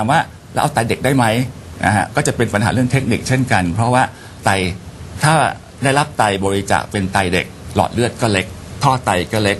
ถามว่าเราเอาไตเด็กได้ไหมนะฮะก็จะเป็นปัญหาเรื่องเทคนิคเช่นกัน เพราะว่าไตถ้าได้รับไตบริจาคเป็นไตเด็ก หลอดเลือดก็เล็ก ท่อไตก็เล็ก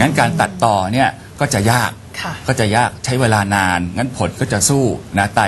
งั้นการตัดต่อเนี่ยก็จะยากค่ะก็จะยากใช้เวลานาน งั้นผลก็จะสู้นะไต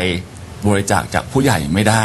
บริจาคจากผู้ใหญ่ไม่ได้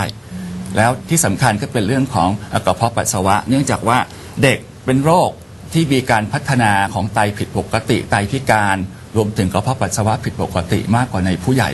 แล้วที่สำคัญก็เป็นเรื่องของกระเพาะปัสสาวะ เนื่องจากว่าเด็กเป็นโรคที่มีการพัฒนาของไตผิดปกติไตพิการ รวมถึงกระเพาะปัสสาวะผิดปกติมากกว่าในผู้ใหญ่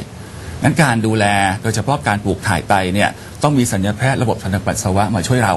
นั้นการดูแลโดยเฉพาะการปลูกถ่ายไตเนี่ยต้องมีสัญญาแพทย์ระบบทางเดินปัสสาวะมาช่วยเรา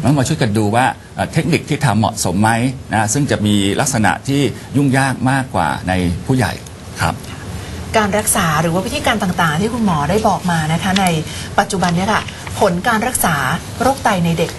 แล้วมาช่วยกันดูว่าเอ่อเทคนิคที่ทำเหมาะสมไหมนะซึ่งจะมีลักษณะที่ยุ่งยากมากกว่าในผู้ใหญ่ครับ การรักษาหรือว่าวิธีการต่างๆ ที่คุณหมอได้บอกมานะคะในปัจจุบันเนี่ยค่ะผลการรักษาโรคไตในเด็ก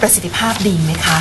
ประสิทธิภาพดีไหมคะ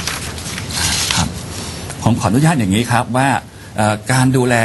ผมขออนุญาตอย่างนี้ครับว่าเอ่อ การดูแล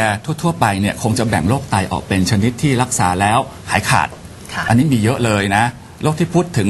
ทั่ว ๆ ไปเนี่ยคงจะแบ่งโรคไตออกเป็นชนิดที่รักษาแล้วหายขาดค่ะอันนี้มีเยอะเลยนะโรคที่พูดถึง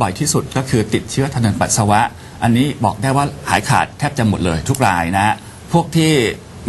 บ่อยที่สุดก็คือติดเชื้อทางเดินปัสสาวะ อันนี้บอกได้ว่าหายขาดแทบจะหมดเลยทุกรายนะพวกที่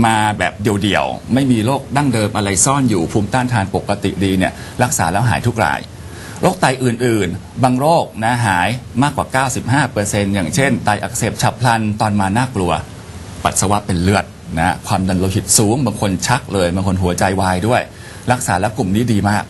มาแบบเดี่ยวๆ ไม่มีโรคดั้งเดิมอะไรซ่อนอยู่ภูมิต้านทานปกติดีเนี่ยรักษาแล้วหายทุกรายโรคไตอื่นๆ บางโรคนะหายมากกว่า 95%อย่างเช่น ไตอักเสบฉับพลันตอนมาน่ากลัว ปัสสาวะเป็นเลือด นะความดันโลหิตสูง บางคนชักเลยบางคนหัวใจวายด้วย รักษาแล้วกลุ่มนี้ดีมาก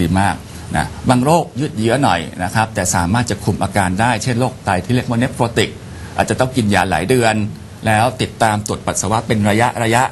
ดีมากนะบางโรคยืดเยื้อหน่อยนะครับ แต่สามารถจะคุมอาการได้ เช่นโรคไตที่เรียกว่าเนฟโรติก อาจจะต้องกินยาหลายเดือน แล้วติดตามตรวจปัสสาวะเป็นระยะระยะ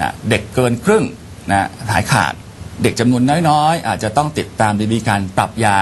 นะเด็กเกินครึ่งนะหายขาดเด็กจำนวนน้อยๆ อาจจะต้องติดตามดยมีการปรับยา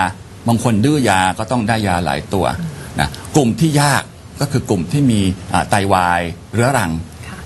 บางคนดื้อยาก็ต้องได้ยาหลายตัวนะกลุ่มที่ยากก็คือกลุ่มที่มีอ่าไตวาย เรื้อรัง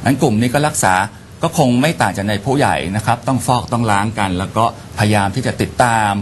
ค่ะนั้นกลุ่มนี้ก็รักษาก็คงไม่ต่างจากในผู้ใหญ่นะครับ ต้องฟอกต้องล้างกัน แล้วก็พยายามที่จะติดตาม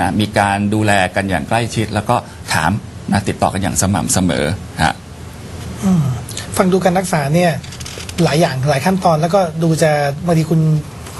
นะมีการดูแลกันอย่างใกล้ชิด แล้วก็ถามนะติดต่อกันอย่างสม่ำเสมอฮะฟังดูการรักษาเนี่ยหลายอย่างหลายขั้นตอนแล้วก็ดูจะบางทีคุณ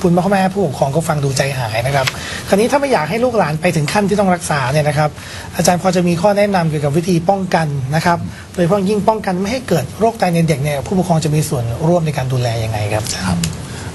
คุณพ่อแม่ผู้ปกครองก็ฟังดูใจหายนะครับ คราวนี้ถ้าไม่อยากให้ลูกหลานไปถึงขั้นที่ต้องรักษาเนี่ยนะครับ อาจารย์พอจะมีข้อแนะนำเกี่ยวกับวิธีป้องกันนะครับโดยเฉพาะยิ่งป้องกันไม่ให้เกิดโรคไตในเด็กเนี่ยผู้ปกครองจะมีส่วนร่วมในการดูแลยังไงครับ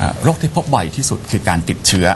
อ่าโรคที่พบบ่อยที่สุดคือการติดเชื้อ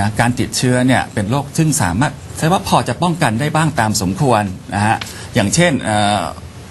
นะการติดเชื้อเนี่ยเป็นโรคซึ่งสามารถใช้ว่าพอจะป้องกันได้บ้างตามสมควรนะฮะอย่างเช่น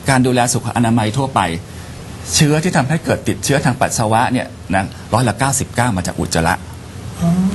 การดูแลสุขอนามัยทั่วไป เชื้อที่ทำให้เกิดติดเชื้อทางปัสสาวะเนี่ยนะร้อยละ99 มาจากอุจจาระ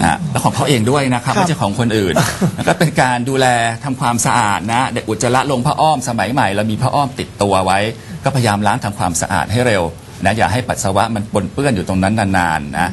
นะแล้วของเขาเองด้วยนะครับครับไม่ใช่ของคนอื่นแล้วก็เป็นการดูแลทำความสะอาดนะเด็กอุจจาระลงผ้าอ้อมสมัยใหม่เรามีผ้าอ้อมติดตัวไว้ ก็พยายามล้างทำความสะอาดให้เร็วนะอย่าให้ปัสสาวะมันปนเปื้อนอยู่ตรงนั้นนานๆนะ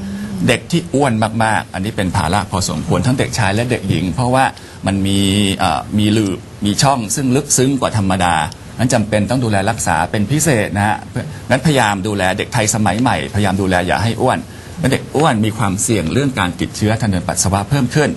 เด็กที่อ้วนมากๆ อันนี้เป็นภาระพอสมควรทั้งเด็กชายและเด็กหญิง เพราะว่ามันมีเอ่อมีหลืบมีช่องซึ่งลึกซึ้งกว่าธรรมดา นั้นจำเป็นต้องดูแลรักษาเป็นพิเศษนะฮะนั้นพยายามดูแลเด็กไทยสมัยใหม่ พยายามดูแลอย่าให้อ้วนและเด็กอ้วนมีความเสี่ยงเรื่องการติดเชื้อทางเดินปัสสาวะเพิ่มขึ้น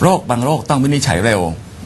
โรคบางโรคต้องวินิจฉัยเร็ว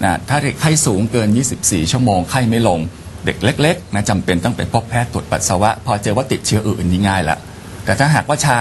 นะถ้าเด็กไข้สูงเกิน 24 ชั่วโมงไข้ไม่ลง เด็กเล็กๆนะจำเป็นต้องไปพบแพทย์ตรวจปัสสาวะ พอเจอว่าติดเชื้ออื่นนี่ง่ายละแต่ถ้าหากว่าช้า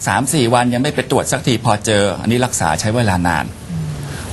3-4 วันยังไม่ไปตรวจสักทีพอเจอ อันนี้รักษาใช้เวลานาน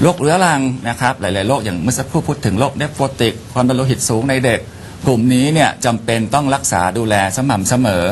โรคเรื้อรังนะครับหลาย ๆ โรคอย่างเมื่อสักครู่พูดถึงโรคเนฟโรติกความดันโลหิตสูงในเด็ก กลุ่มนี้เนี่ยจำเป็นต้องรักษาดูแลสม่ำเสมอ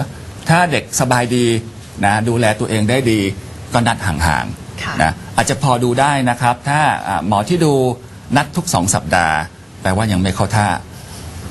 ถ้าเด็กสบายดีนะดูแลตัวเองได้ดีก็นัดห่างค่ะๆนะอาจจะพอดูได้นะครับ ถ้าอ่าหมอที่ดูนัดทุกสองสัปดาห์ แปลว่ายังไม่เข้าท่า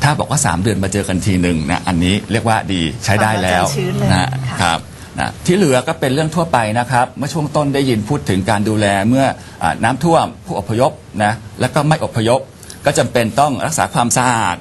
ถ้าบอกว่า 3 เดือนมาเจอกันทีหนึ่งนะอันนี้เรียกว่าดีใช้ได้แล้วฟังแล้วใจชื้นเลยนะค่ะครับ นะที่เหลือก็เป็นเรื่องทั่วไปนะครับเมื่อช่วงต้นได้ยินพูดถึงการดูแลเมื่ออาน้ำท่วมผู้อพยพนะแล้วก็ไม่อพยพ ก็จำเป็นต้องรักษาความสะอาด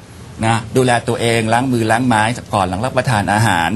นะดูแลตัวเองล้างมือล้างไม้ก่อนหลังรับประทานอาหาร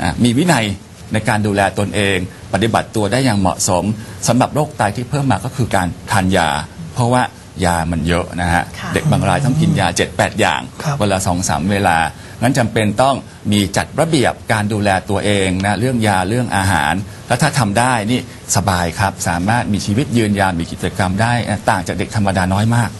นะมีวินัยในการดูแลตนเอง ปฏิบัติตัวได้อย่างเหมาะสมสำหรับโรคไตที่เพิ่มมาก็คือการทานยา เพราะว่า ยามันเยอะนะฮะค่ะเด็กบางรายต้องกินยา 7-8 อย่างครับวันละสองสามเวลา งั้นจำเป็นต้องมีจัดระเบียบการดูแลตัวเองนะเรื่องยาเรื่องอาหาร แล้วถ้าทำได้นี่สบายครับ สามารถมีชีวิตยืนยาวมีกิจกรรมได้นะต่างจากเด็กธรรมดาน้อยมาก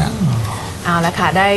นะ เอาละค่ะได้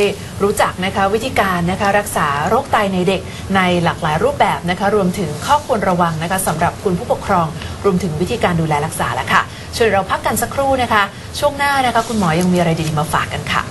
รู้จักนะคะวิธีการนะคะรักษาโรคไตในเด็กในหลากหลายรูปแบบนะคะรวมถึงข้อควรระวังนะคะสำหรับคุณผู้ปกครอง รวมถึงวิธีการดูแลรักษาแล้วค่ะช่วยเราพักกันสักครู่นะคะ ช่วงหน้านะคะคุณหมอยังมีอะไรดีๆมาฝากกันค่ะ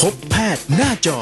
พบแพทย์หน้าจอ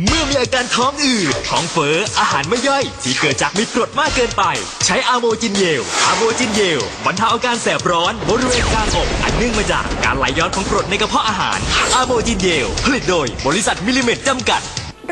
เมื่อมีอาการท้องอืดท้องเฟ้ออาหารไม่ย่อย ที่เกิดจากมีกรดมากเกินไป ใช้อาโมจินเยลอาโมจินเยลบรรเทาอาการแสบร้อนบริเวณกลางอกอันเนื่องมาจากการไหลย้อนของกรดในกระเพาะอาหารอาโมจินเยลผลิตโดยบริษัทมิลิเมตจำกัด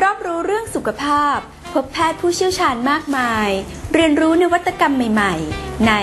รอบรู้เรื่องสุขภาพ พบแพทย์ผู้เชี่ยวชาญมากมาย เรียนรู้นวัตกรรมใหม่ ๆ ใน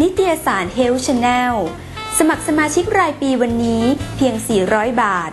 นิตยสาร Health Channel สมัครสมาชิกรายปีวันนี้เพียง 400 บาท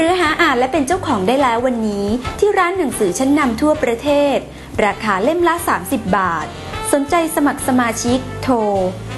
หรือหาอ่านและเป็นเจ้าของได้แล้ววันนี้ ที่ร้านหนังสือชั้นนำทั่วประเทศ ราคาเล่มละ 30 บาท สนใจสมัครสมาชิก โทร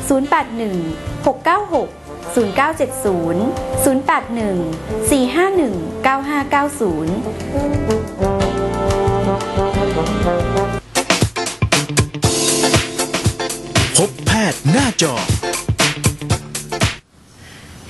081 696 0970 081 451 9590 พบแพทย์หน้าจอ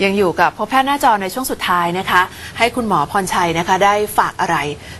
ยังอยู่กับพบแพทย์หน้าจอในช่วงสุดท้ายนะคะ ให้คุณหมอพรชัยนะคะ ได้ฝากอะไร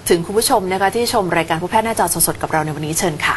ถึงคุณผู้ชมนะคะ ที่ชมรายการพบแพทย์หน้าจอสดๆกับเราในวันนี้เชิญค่ะ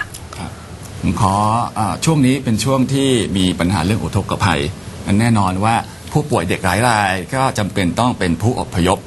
ผมขออช่วงนี้เป็นช่วงที่มีปัญหาเรื่องอุทกภัยมันแน่นอนว่าผู้ป่วยเด็กหลายรายก็จำเป็นต้องเป็นผู้อพยพ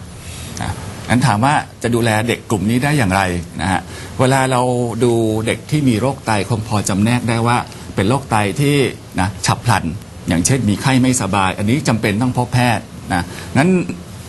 นะงั้นถามว่าจะดูแลเด็กกลุ่มนี้ได้อย่างไรนะฮะเวลาเราดูเด็กที่มีโรคไตคงพอจำแนกได้ว่าเป็นโรคไตที่นะฉับพลัน อย่างเช่นมีไข้ไม่สบาย อันนี้จำเป็นต้องพบแพทย์นะนั้น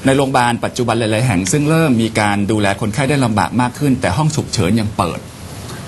ในโรงพยาบาลปัจจุบันหลาย ๆ แห่ง ซึ่งเริ่มมีการดูแลคนไข้ได้ลำบากมากขึ้น แต่ห้องฉุกเฉินยังเปิด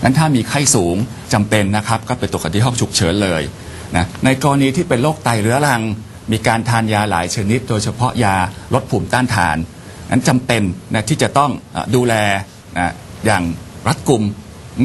นั้นถ้ามีไข้สูงจำเป็นนะครับก็ไปตรวจกันที่ห้องฉุกเฉินเลยนะในกรณีที่เป็นโรคไตเรื้อรัง มีการทานยาหลายชนิด โดยเฉพาะยาลดภูมิต้านทานนั้นจำเป็นนะที่จะต้องดูแลนะอย่างรัดกุม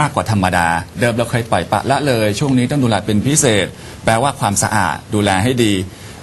มากกว่าธรรมดา เดิมเราเคยปล่อยปละละเลย ช่วงนี้ต้องดูแลเป็นพิเศษ แปลว่าความสะอาดดูแลให้ดี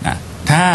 นะถ้า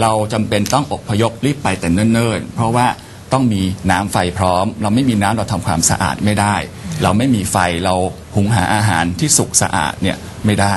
เราจำเป็นต้องอพยพรีบไปแต่เนิ่นๆ เพราะว่าต้องมีน้ำไฟพร้อม เราไม่มีน้ำเราทำความสะอาดไม่ได้ เราไม่มีไฟเราหุงหาอาหารที่สุกสะอาดเนี่ยไม่ได้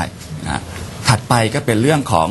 นะถัดไปก็เป็นเรื่องของ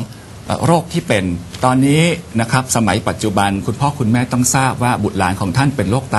โรคที่เป็นตอนนี้นะครับสมัยปัจจุบันคุณพ่อคุณแม่ต้องทราบว่าบุตรหลานของท่านเป็นโรคไต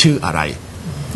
ชื่ออะไร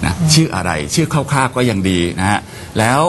นะชื่ออะไรชื่อคร่าวๆก็ยังดีนะฮะแล้ว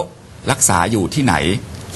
รักษาอยู่ที่ไหน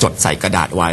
จดใส่กระดาษไว้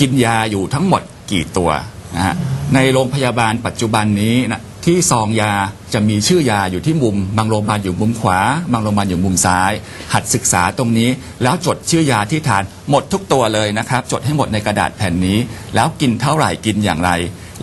กินยาอยู่ทั้งหมดกี่ตัวนะฮะในโรงพยาบาลปัจจุบันนี้นะที่ซองยาจะมีชื่อยาอยู่ที่มุม บางโรงพยาบาลอยู่มุมขวา บางโรงพยาบาลอยู่มุมซ้าย หัดศึกษาตรงนี้ แล้วจดชื่อยาที่ทานหมดทุกตัวเลยนะครับ จดให้หมดในกระดาษแผ่นนี้ แล้วกินเท่าไหร่กินอย่างไร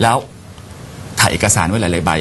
แล้วถ่ายเอกสารไว้หลายๆใบ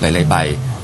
หลายๆใบ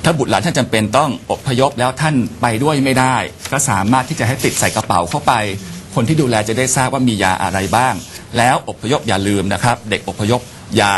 ถ้าบุตรหลานท่านจำเป็นต้องอพยพแล้วท่านไปด้วยไม่ได้ ก็สามารถที่จะให้ติดใส่กระเป๋าเข้าไป คนที่ดูแลจะได้ทราบว่ามียาอะไรบ้าง แล้วอพยพอย่าลืมนะครับ เด็กอพยพยา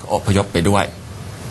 ก็อพยพไปด้วย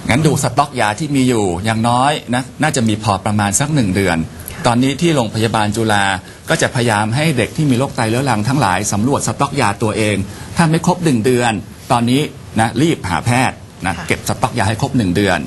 งั้นดูสต็อกยาที่มีอยู่อย่างน้อยนะน่าจะมีพอประมาณสักหนึ่งเดือน ตอนนี้ที่โรงพยาบาลจุฬาก็จะพยายามให้เด็กที่มีโรคไตเรื้อรังทั้งหลายสำรวจสต็อกยาตัวเอง ถ้าไม่ครบหนึ่งเดือน ตอนนี้นะรีบหาแพทย์นะค่ะเก็บสต็อกยาให้ครบหนึ่งเดือน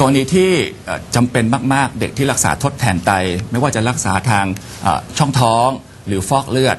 กรณีที่เอ่อจำเป็นมาก ๆ เด็กที่รักษาทดแทนไต ไม่ว่าจะรักษาทางเอ่อช่องท้องหรือฟอกเลือด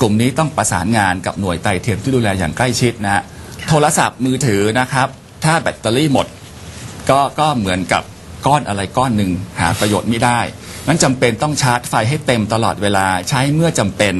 กลุ่มนี้ต้องประสานงานกับหน่วยไตเทียมที่ดูแลอย่างใกล้ชิดนะฮะโทรศัพท์มือถือนะครับ ถ้าแบตเตอรี่หมด ก็ก็เหมือนกับก้อนอะไรก้อนหนึ่งหาประโยชน์ไม่ได้ นั้นจำเป็นต้องชาร์จไฟให้เต็มตลอดเวลาใช้เมื่อจำเป็น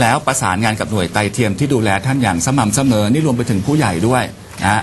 แล้วประสานงานกับหน่วยไตเทียมที่ดูแลท่านอย่างสม่ำเสมอ นี่รวมไปถึงผู้ใหญ่ด้วยนะฮะ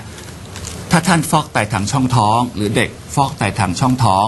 ถ้าท่านฟอกไตทางช่องท้อง หรือเด็กฟอกไตทางช่องท้อง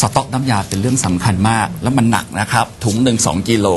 สต็อกน้ำยาเป็นเรื่องสำคัญมาก แล้วมันหนักนะครับ ถุงหนึ่งสองกิโล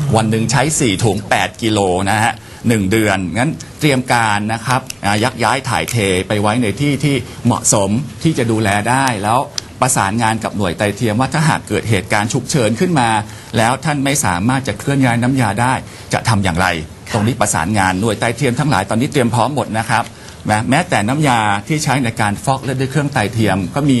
วันหนึ่งใช้ 4 ถุง 8 กิโลนะฮะหนึ่งเดือน งั้นเตรียมการนะครับยักย้ายถ่ายเทไปไว้ในที่ที่เหมาะสมที่จะดูแลได้แล้วประสานงานกับหน่วยไตเทียมว่าถ้าหากเกิดเหตุการณ์ฉุกเฉินขึ้นมา แล้วท่านไม่สามารถจะเคลื่อนย้ายน้ำยาได้ จะทำอย่างไร ตรงนี้ประสานงานหน่วยไตเทียมทั้งหลายตอนนี้เตรียมพร้อมหมดนะครับ แม้แม้แต่น้ำยาที่ใช้ในการฟอกเลือดด้วยเครื่องไตเทียม ก็มี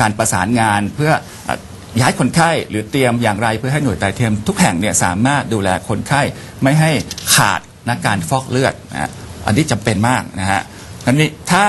การประสานงานเพื่ออ่อย้ายคนไข้หรือเตรียมอย่างไรเพื่อให้หน่วยไตเทียม ทุกแห่งเนี่ยสามารถดูแลคนไข้ไม่ให้ขาดนะการฟอกเลือดนะอันนี้จำเป็นมากนะฮะอันนี้ถ้า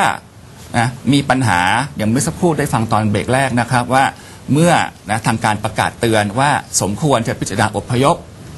นะมีปัญหาอย่างเมื่อสักครู่ได้ฟังตอนเบรกแรกนะครับว่าเมื่อนะทางการประกาศเตือนว่าสมควรจะพิจารณาอพยพ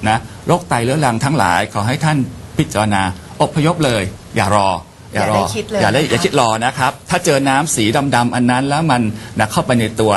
นะโรคไตเรื้อรังทั้งหลายขอให้ท่านพิจารณาอพยพเลย อย่ารอ อย่ารออย่าได้คิดเลยอย่าได้นะคะอย่าคิดรอนะครับ ถ้าเจอน้ำสีดำๆอันนั้นแล้วมันนะเข้าไปในตัว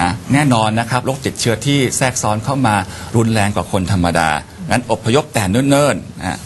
นะแน่นอนนะครับโรคติดเชื้อที่แทรกซ้อนเข้ามารุนแรงกว่าคนธรรมดางั้นอพยพแต่เนิ่นๆนะครับ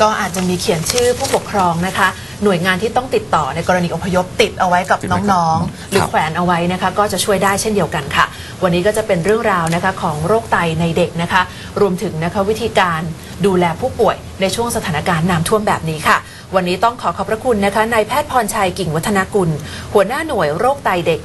ก็อาจจะมีเขียนชื่อผู้ปกครองนะคะ หน่วยงานที่ต้องติดต่อในกรณีอพยพติดเอาไว้กับติดไว้กับน้องๆ หรือครับแขวนเอาไว้นะคะ ก็จะช่วยได้เช่นเดียวกันค่ะ วันนี้ก็จะเป็นเรื่องราวนะคะของโรคไตในเด็กนะคะ รวมถึงนะคะวิธีการดูแลผู้ป่วยในช่วงสถานการณ์น้ำท่วมแบบนี้ค่ะ วันนี้ต้องขอขอบพระคุณนะคะนายแพทย์พรชัยกิ่งวัฒนกุล หัวหน้าหน่วยโรคไตเด็ก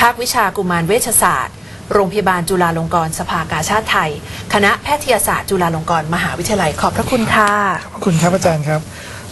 ภาควิชากุมารเวชศาสตร์ โรงพยาบาลจุฬาลงกรณ์สภากาชาติไทย คณะแพทยศาสตร์จุฬาลงกรณ์มหาวิทยาลัยขอบพระคุณค่ะ ขอบคุณครับอาจารย์ครับ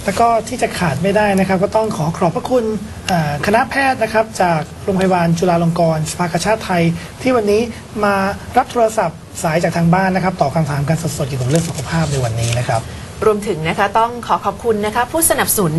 แล้วก็ที่จะขาดไม่ได้นะครับ ก็ต้องขอขอบพระคุณอ่าคณะแพทย์นะครับ จากโรงพยาบาลจุฬาลงกรณ์สภากาชาติไทย ที่วันนี้มารับโทรศัพท์สายจากทางบ้านนะครับตอบคำถามกันสดๆเกี่ยวกับเรื่องสุขภาพในวันนี้นะครับรวมถึงนะคะต้องขอขอบคุณนะคะผู้สนับสนุน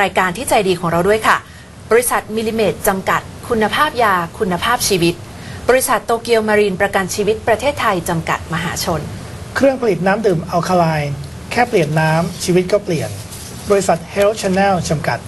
รายการที่ใจดีของเราด้วยค่ะ บริษัทมิลลิเมตรจำกัด คุณภาพยาคุณภาพชีวิต บริษัทโตเกียวมารีนประกันชีวิตประเทศไทยจำกัดมหาชน เครื่องผลิตน้ำดื่มอัลคาไลน์แค่เปลี่ยนน้ำชีวิตก็เปลี่ยน บริษัท Health Channel จำกัด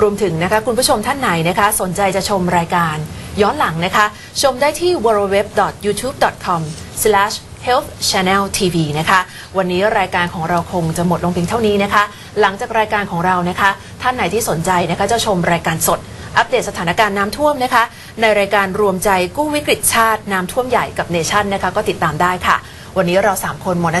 รวมถึงนะคะคุณผู้ชมท่านไหนนะคะ สนใจจะชมรายการ ย้อนหลังนะคะ ชมได้ที่ www.youtube.com/healthchanneltv นะคะ วันนี้รายการของเราคงจะหมดลงเพียงเท่านี้นะคะ หลังจากรายการของเรานะคะ ท่านไหนที่สนใจนะคะจะชมรายการสด อัปเดตสถานการณ์น้ำท่วมนะคะ ในรายการรวมใจกู้วิกฤตชาติน้ำท่วมใหญ่กับเนชั่นนะคะ ก็ติดตามได้ค่ะ วันนี้เราสามคนหมดหน้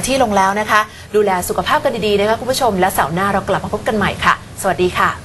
าที่ลงแล้วนะคะ ดูแลสุขภาพกันดีๆนะคะคุณผู้ชมและเสาร์หน้าเรากลับมาพบกันใหม่ค่ะ สวัสดีค่ะ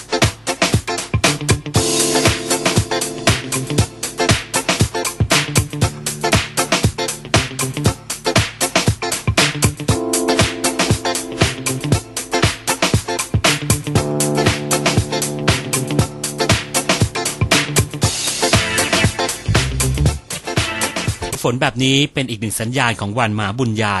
ฝนแบบนี้เป็นอีกหนึ่งสัญญาณของวันมหาบุญใหญ่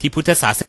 ที่พุทธศาส